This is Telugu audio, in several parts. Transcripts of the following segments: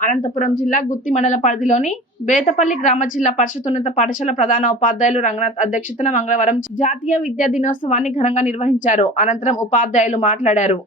అనంతపురం జిల్లా గుత్తి మండల పరిధిలోని బేతపల్లి గ్రామ జిల్లా పరిషత్తున్నత పాఠశాల ప్రధాన ఉపాధ్యాయులు రంగనాథ్ అధ్యక్షతన మంగళవారం జాతీయ విద్యా దినోత్సవాన్ని ఘనంగా నిర్వహించారు. అనంతరం ఉపాధ్యాయులు మాట్లాడారు.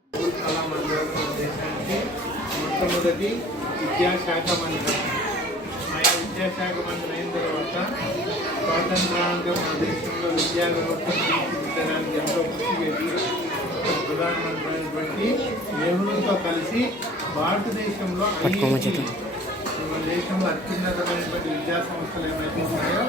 ప్రధానమంత్రి అయినటువంటి నెహ్రూతో కలిసి భారతదేశంలో IIT, మన దేశంలో అత్యున్నతమైనటువంటి విద్యా సంస్థలు ఏమైతే ఉన్నాయో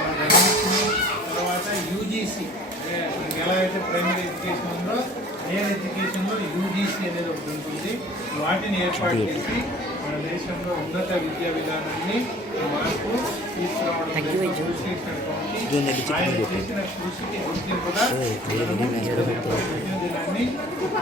వాటన్నిటిని తర్వాత యూజీసీ ఎలా అయితే ప్రైమరీ ఎడ్యుకేషన్ ఉందో హైయర్ ఎడ్యుకేషన్లో యూజీసీ అనేది ఒకటి ఉంటుంది వాటిని ఏర్పాటు చేసి మన దేశంలో ఉన్నత విద్యా విధానాన్ని మార్పు తీసుకురావడం కోసం కృషి చేసినటువంటి ఆయన చేసిన కృషికి గుర్తింపుగా మనము విద్యా దినాన్ని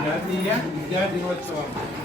జాతీయ విద్యా దినోత్సవం జాతీయ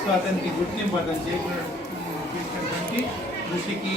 సో అతనికి గుర్తింపు అతను చేసిన చేసినటువంటి కృషికి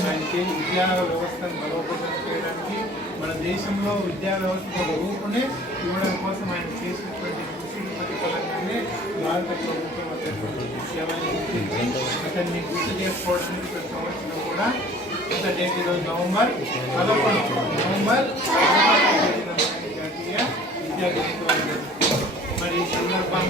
ఆయన చే విద్యా వ్యవస్థను బలోపేతం చేయడానికి మన దేశంలో విద్యా వ్యవస్థకు ఒక రూపునే ఇవ్వడం కోసం ఆయన చేసినటువంటి కృషికి ప్రతిఫలంగానే భారత ప్రభుత్వం అతన్ని సేవలు గుర్తించి అతన్ని గుర్తు చేసుకోవడానికి ప్రతి సంవత్సరం కూడా ఇంత డేట్ ఈరోజు నవంబర్ పదకొండు నవంబర్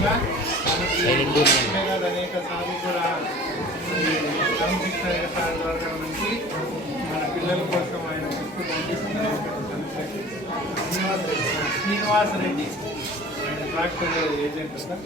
సందర్భంగా అనేక సార్లు కూడా ఈ క్రమశిక్షణ ద్వారా నుంచి మన పిల్లల కోసం ఆయన పుస్తకం శ్రీనివాస్ రెడ్డి ఆయన tractor agent sir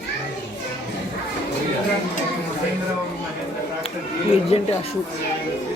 Mahindra Mahindra tractor agent Ashok.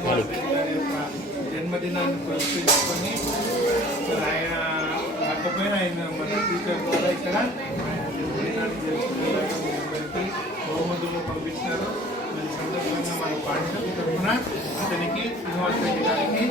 గారి యొక్క జన్మదినాన్ని పురస్కరించుకొని ఆయన కాకపోయినా ఆయన మన టీచర్ ద్వారా ఇక్కడ ఆయన జన్మదినాన్ని జరుపుకునేలాగా మీ అందరికీ బహుమతులు పంపించినారు మరి ఈ సందర్భంగా తరఫున అతనికి శ్రీనివాస్ రెడ్డి గారికి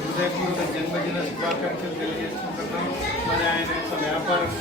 హృదయపూర్వక జన్మదిన శుభాకాంక్షలు తెలియజేసుకుంటున్నాం మరి ఆయన యొక్క వ్యాపారం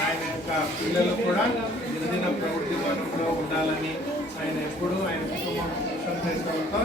ఆయన యొక్క పిల్లలు కూడా దినదిన ప్రవృత్తి వనంలో ఉండాలని ఆయన ఎప్పుడూ ఆయన కుటుంబం సంతోషంతో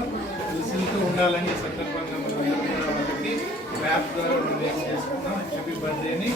విసులుతూ ఉండాలని సందర్భంగా మనం కూడా వాళ్ళకి క్లాప్ ద్వారా మనం ఏం చేసుకుందాం. హ్యాపీ బర్త్డేని.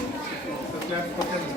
క్లాప్ కొట్టండి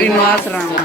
శ్రీనివాసరావు.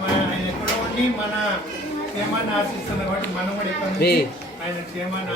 మన ఆయన ఎక్కడో ఉండి మన క్షేమాన్ని ఆశిస్తున్న కాబట్టి మనం కూడా ఇక్కడ నుంచి ఆయన క్షేమాన్ని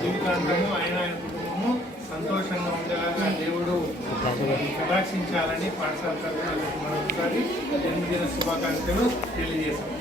జీవితాంతము కుటుంబము సంతోషంగా ఉండేలాగా దేవుడు కటాక్షించాలని పాఠశాల తరఫున జన్మదిన శుభాకాంక్షలు తెలియజేస్తాం